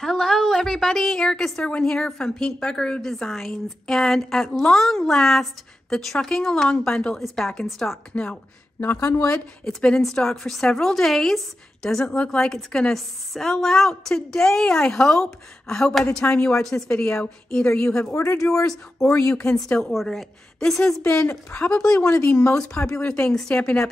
Hello everybody, Erica Sturwin here from Pink Buckaroo Designs. And at long last, the Trucking Along bundle is back in stock. Now, knock on wood, it's been in stock for several days. Doesn't look like it's gonna sell out today, I hope. I hope by the time you watch this video, either you have ordered yours or you can still order it. This has been probably one of the most popular things Stampin' Up!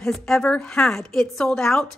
has ever had. It sold out,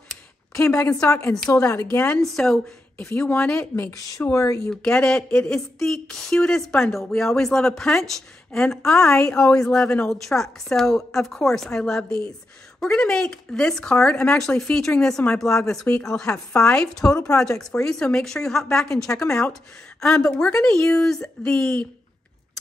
came back in stock and sold out again. So if you want it, make sure you get it. It is the cutest bundle. We always love a punch, and I always love an old truck. So, of course, I love these. We're going to make this card. I'm actually featuring this on my blog this week. I'll have five total projects for you, so make sure you hop back and check them out. Um, but we're going to use the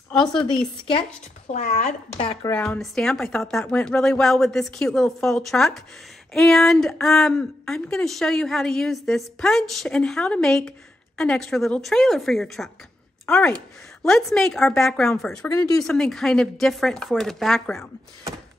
also the sketched plaid background stamp. I thought that went really well with this cute little fall truck. And um, I'm going to show you how to use this punch and how to make an extra little trailer for your truck. All right, let's make our background first. We're going to do something kind of different for the background.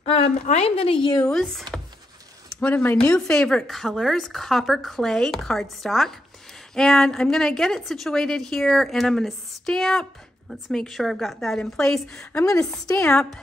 Um, I am going to use one of my new favorite colors, Copper Clay cardstock. And I'm going to get it situated here and I'm going to stamp. Let's make sure I've got that in place. I'm going to stamp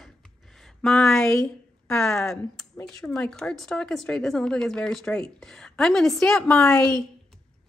my um, make sure my cardstock is straight. Doesn't look like it's very straight. I'm going to stamp my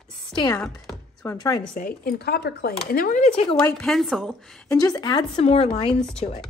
stamp, that's what I'm trying to say, in copper clay. And then we're going to take a white pencil and just add some more lines to it.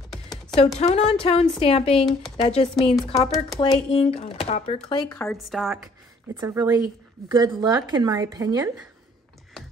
So tone on tone stamping, that just means copper clay ink on copper clay cardstock. It's a really good look in my opinion.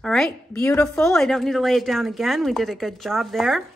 All right, beautiful. I don't need to lay it down again. We did a good job there.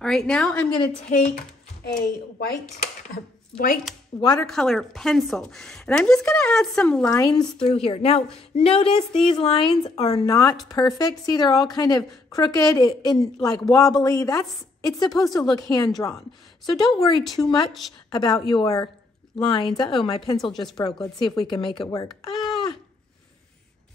All right, now I'm gonna take a white, a white watercolor pencil. And I'm just gonna add some lines through here. Now, notice these lines are not perfect. See, they're all kind of crooked and like wobbly. That's, it's supposed to look hand-drawn. So don't worry too much about your lines. Uh oh my pencil just broke. Let's see if we can make it work. Ah,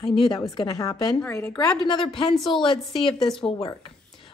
I knew that was gonna happen. All right, I grabbed another pencil. Let's see if this will work.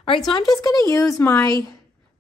All right, so I'm just gonna use my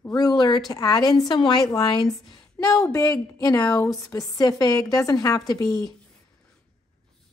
ruler to add in some white lines. No big, you know, specific, doesn't have to be,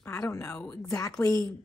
I don't know, exactly,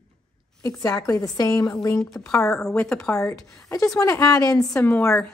exactly the same length apart or width apart. I just want to add in some more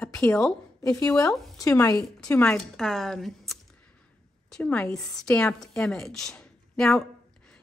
appeal, if you will, to my, to my, um, to my stamped image. Now,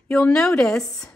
you'll notice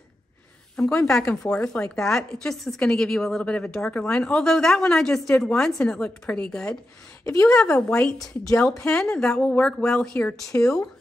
I'm going back and forth like that. It just is going to give you a little bit of a darker line, although that one I just did once and it looked pretty good. If you have a white gel pen, that will work well here too,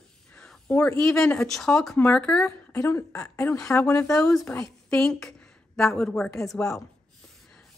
or even a chalk marker. I don't, I don't have one of those, but I think that would work as well.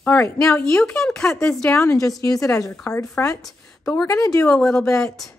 All right, now you can cut this down and just use it as your card front, but we're going to do a little bit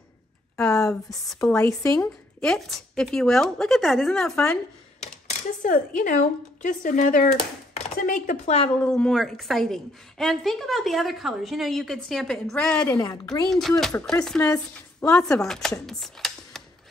of splicing it, if you will. Look at that. Isn't that fun? Just a, you know, just another, to make the plaid a little more exciting. And think about the other colors. You know, you could stamp it in red and add green to it for Christmas. Lots of options.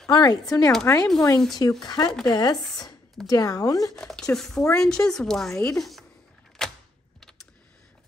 All right, so now I am going to cut this down to four inches wide.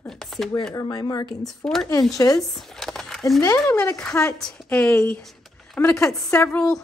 Let's see, where are my markings? Four inches. And then I'm gonna cut a, I'm gonna cut several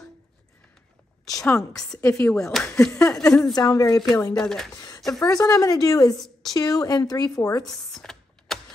chunks, if you will. that doesn't sound very appealing, does it? The first one I'm going to do is two and three fourths.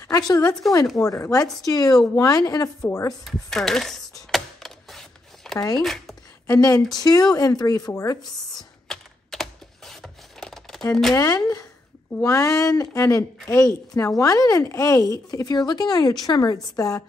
Actually, let's go in order. Let's do one and a fourth first. Okay. And then two and three fourths. And then one and an eighth. Now, one and an eighth, if you're looking on your trimmer, it's the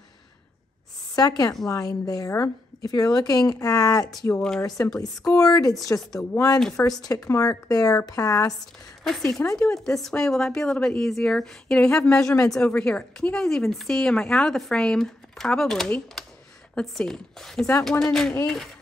second line there. If you're looking at your Simply Scored, it's just the one, the first tick mark there passed. Let's see, can I do it this way? Will that be a little bit easier? You know, you have measurements over here. Can you guys even see? Am I out of the frame? Probably. Let's see. Is that one and an eighth?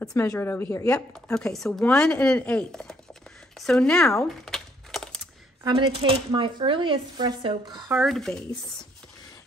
Let's measure it over here. Yep. Okay, so one and an eighth. So now I'm going to take my early espresso card base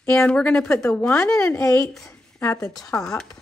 and we're going to put the one and an eighth at the top.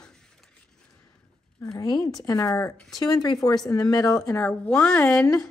All right, and our two and three fourths in the middle and our one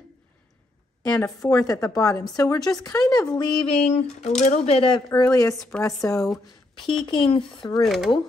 and a fourth at the bottom. So we're just kind of leaving a little bit of early espresso peeking through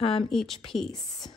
um, each piece.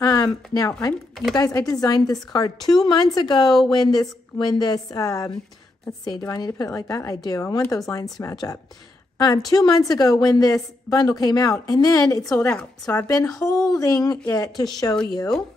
Um, now I'm, you guys, I designed this card two months ago when this, when this, um, let's see, do I need to put it like that? I do. I want those lines to match up. Um, two months ago when this bundle came out and then it sold out. So I've been holding it to show you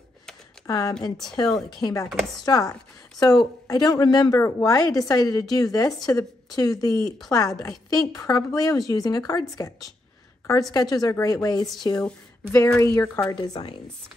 um, until it came back in stock. So I don't remember why I decided to do this to the to the plaid, but I think probably I was using a card sketch. Card sketches are great ways to vary your card designs.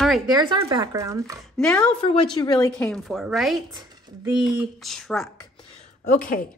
All right, there's our background. Now for what you really came for, right? The truck. Okay,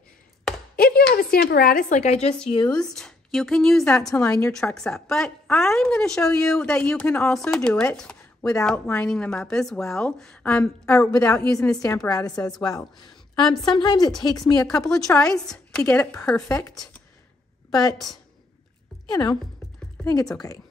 if you have a stamp Stamparatus like I just used, you can use that to line your trucks up. But I'm gonna show you that you can also do it without lining them up as well, um, or without using the stamp Stamparatus as well. Um, sometimes it takes me a couple of tries to get it perfect, but you know, I think it's okay.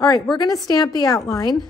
All right, we're gonna stamp the outline.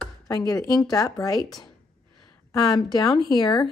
If I can get it inked up, right? Um, down here,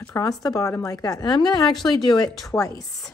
across the bottom like that. And I'm gonna actually do it twice.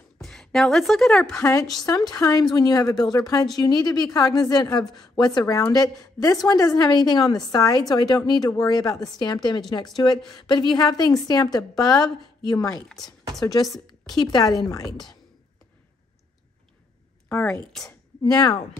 Now let's look at our punch. Sometimes when you have a builder punch, you need to be cognizant of what's around it. This one doesn't have anything on the side, so I don't need to worry about the stamped image next to it. But if you have things stamped above, you might. So just keep that in mind. All right, now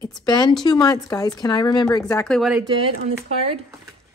it's been two months, guys. Can I remember exactly what I did on this card?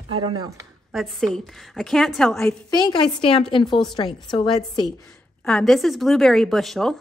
I don't know. Let's see. I can't tell. I think I stamped in full strength. So let's see. Um, this is Blueberry Bushel.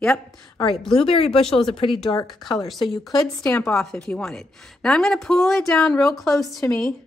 Yep. All right. Blueberry Bushel is a pretty dark color. So you could stamp off if you wanted. Now I'm going to pull it down real close to me.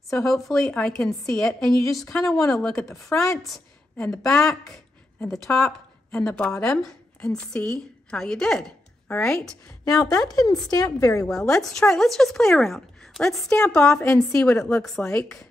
So hopefully I can see it. And you just kind of want to look at the front and the back and the top and the bottom and see how you did. All right. Now that didn't stamp very well. Let's try, let's just play around. Let's stamp off and see what it looks like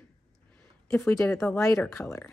if we did it the lighter color.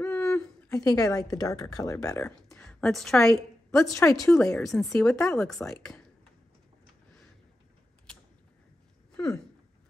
Mm, I think I like the darker color better. Let's try, let's try two layers and see what that looks like. Hmm,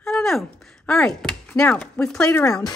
I don't know. All right, now we've played around.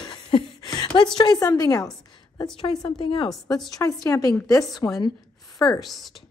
let's try something else. Let's try something else. Let's try stamping this one first.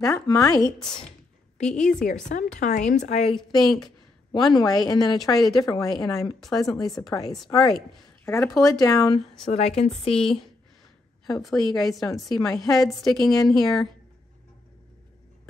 That might be easier. Sometimes I think one way and then I try it a different way and I'm pleasantly surprised. All right, I got to pull it down so that I can see. Hopefully you guys don't see my head sticking in here.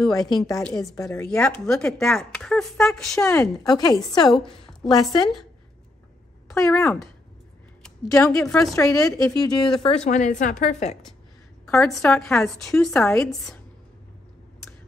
Ooh, I think that is better. Yep, look at that. Perfection. Okay, so lesson, play around. Don't get frustrated if you do the first one and it's not perfect. Cardstock has two sides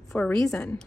for a reason.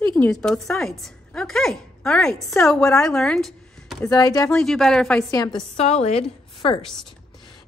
So you can use both sides. Okay, all right. So what I learned is that I definitely do better if I stamp the solid first.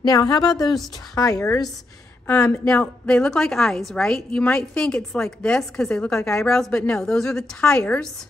Now, how about those tires? Um, now, they look like eyes, right? You might think it's like this because they look like eyebrows, but no, those are the tires.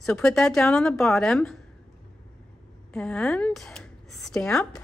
So put that down on the bottom and stamp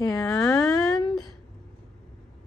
and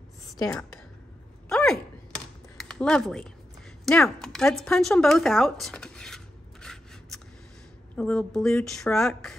stamp. All right, lovely. Now, let's punch them both out. A little blue truck.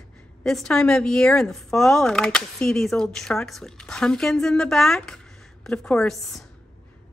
This time of year in the fall, I like to see these old trucks with pumpkins in the back. But of course,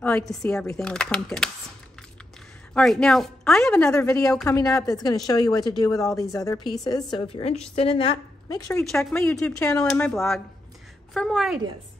I like to see everything with pumpkins. All right, now I have another video coming up that's gonna show you what to do with all these other pieces. So if you're interested in that, make sure you check my YouTube channel and my blog for more ideas.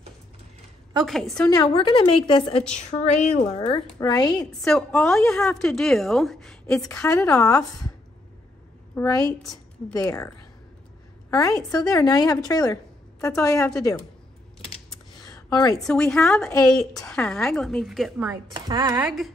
Okay, so now we're gonna make this a trailer, right? So all you have to do is cut it off right there. All right, so there, now you have a trailer. That's all you have to do. All right, so we have a tag. Let me get my tag,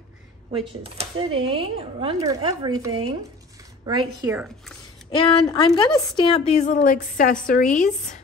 which is sitting under everything right here. And I'm gonna stamp these little accessories,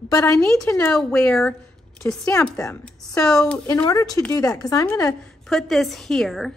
but I need to know where to stamp them. So in order to do that, because I'm gonna put this here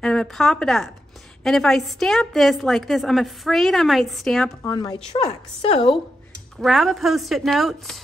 and I'm gonna pop it up. And if I stamp this like this, I'm afraid I might stamp on my truck. So grab a post-it note.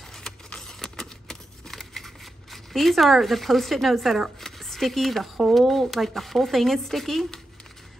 These are the post-it notes that are sticky, the whole, like the whole thing is sticky.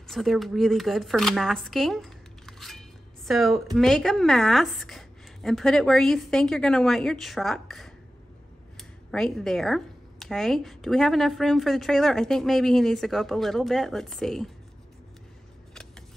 So they're really good for masking. So make a mask and put it where you think you're gonna want your truck right there. Okay, do we have enough room for the trailer? I think maybe he needs to go up a little bit. Let's see.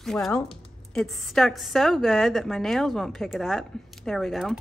well, it's stuck so good that my nails won't pick it up. There we go.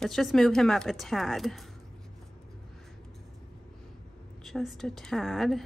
Let's just move him up a tad. Just a tad.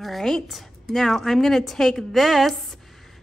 All right. Now I'm gonna take this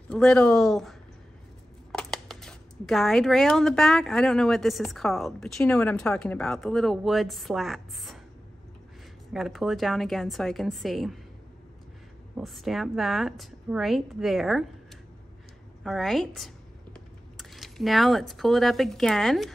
little guide rail in the back. I don't know what this is called, but you know what I'm talking about, the little wood slats. I gotta pull it down again so I can see. We'll stamp that right there. All right. Now let's pull it up again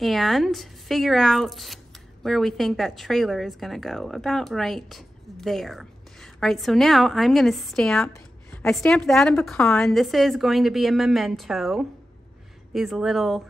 and figure out where we think that trailer is gonna go, about right there. All right, so now I'm gonna stamp, I stamped that in pecan. This is going to be a memento these little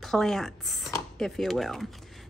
plants, if you will.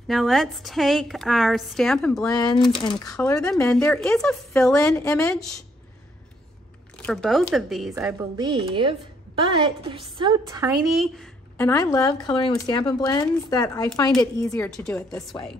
Now let's take our Stampin' Blends and color them in. There is a fill-in image for both of these, I believe, but they're so tiny and I love coloring with Stampin' Blends that I find it easier to do it this way.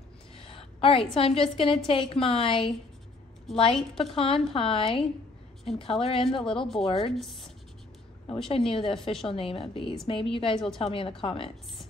All right, so I'm just gonna take my light pecan pie and color in the little boards. I wish I knew the official name of these. Maybe you guys will tell me in the comments.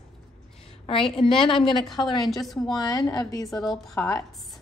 All right, and then I'm gonna color in just one of these little pots.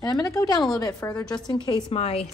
And I'm gonna go down a little bit further just in case my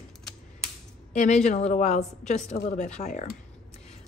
image in a little while is just a little bit higher.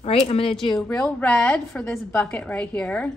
All right, I'm gonna do real red for this bucket right here.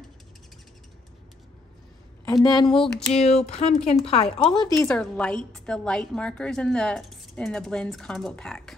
And then we'll do pumpkin pie. All of these are light, the light markers in the, in the blends combo pack.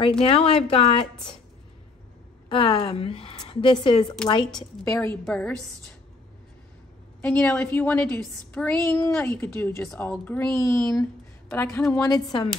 Right now I've got, um, this is Light Berry Burst. And you know, if you want to do spring, you could do just all green, but I kind of wanted some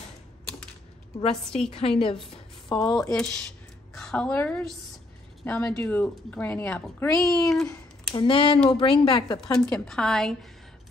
rusty kind of fall-ish colors. Now I'm gonna do Granny Apple Green, and then we'll bring back the pumpkin pie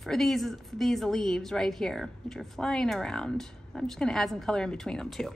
for these, for these leaves right here, which are flying around. I'm just gonna add some color in between them too.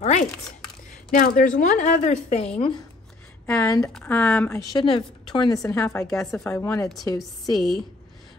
All right. Now there's one other thing and um, I shouldn't have torn this in half, I guess, if I wanted to see.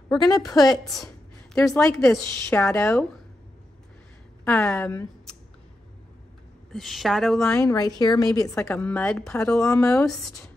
We're gonna put, there's like this shadow, um, the shadow line right here. Maybe it's like a mud puddle almost.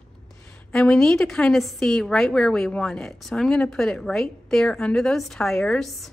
And we need to kind of see right where we want it. So I'm gonna put it right there under those tires.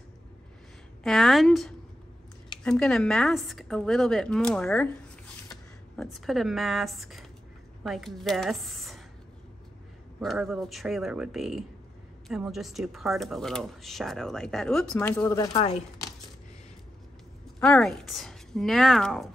And I'm gonna mask a little bit more. Let's put a mask like this, where our little trailer would be. And we'll just do part of a little shadow like that. Oops, mine's a little bit high. All right, now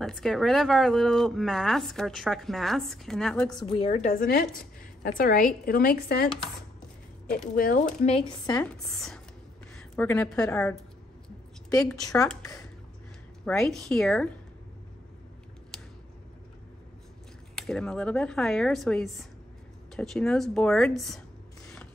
let's get rid of our little mask, our truck mask. And that looks weird, doesn't it? That's all right, it'll make sense. It will make sense. We're gonna put our big truck right here. Let's get him a little bit higher so he's touching those boards.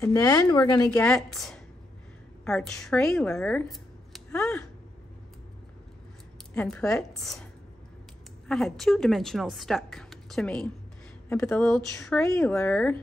And then we're gonna get our trailer, ah, and put, I had two dimensional stuck to me, and put the little trailer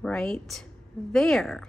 right there.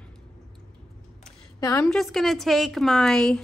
Now I'm just gonna take my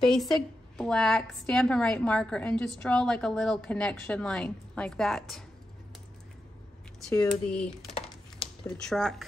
basic black Stampin' Write marker and just draw like a little connection line like that to the, to the truck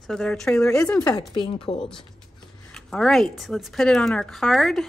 so that our trailer is in fact being pulled. All right, let's put it on our card.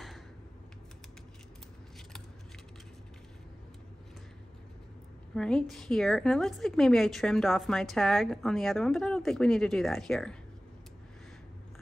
Right here, and it looks like maybe I trimmed off my tag on the other one, but I don't think we need to do that here.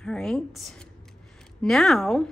All right, now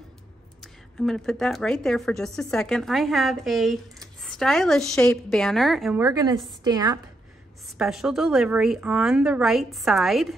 I'm gonna put that right there for just a second. I have a stylish shape banner and we're gonna stamp special delivery on the right side.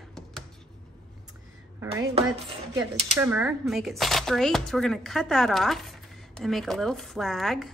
All right, let's get the trimmer, make it straight. We're gonna cut that off and make a little flag.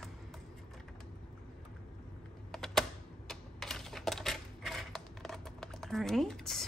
All right.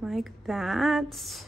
Like that.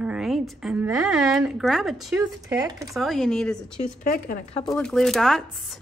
All right, and then grab a toothpick. That's all you need is a toothpick and a couple of glue dots.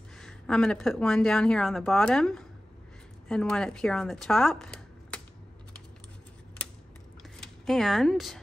I'm gonna put one down here on the bottom and one up here on the top. And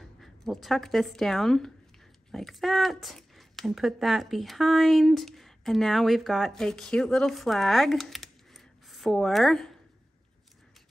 we'll tuck this down like that and put that behind. And now we've got a cute little flag for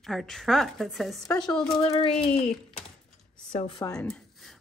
our truck that says special delivery. So fun.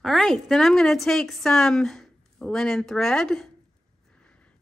All right, then I'm gonna take some linen thread,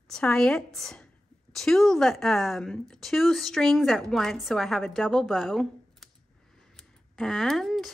tie it two, um, two strings at once so I have a double bow. And,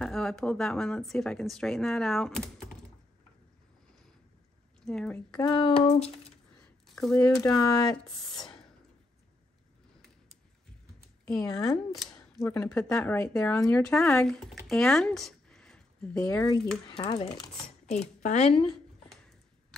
uh-oh, I pulled that one. Let's see if I can straighten that out. There we go. Glue dots. And we're going to put that right there on your tag. And there you have it. A fun,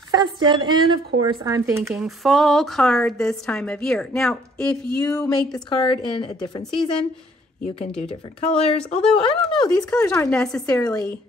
festive, and of course, I'm thinking fall card this time of year. Now, if you make this card in a different season, you can do different colors. Although, I don't know, these colors aren't necessarily,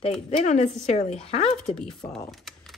they, they don't necessarily have to be fall.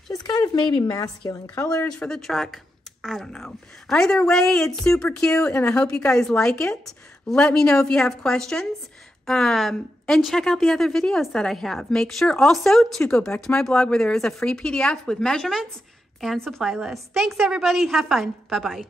Just kind of maybe masculine colors for the truck. I don't know. Either way, it's super cute, and I hope you guys like it. Let me know if you have questions. Um, and check out the other videos that I have. Make sure also to go back to my blog where there is a free PDF with measurements and supply lists. Thanks, everybody. Have fun. Bye-bye.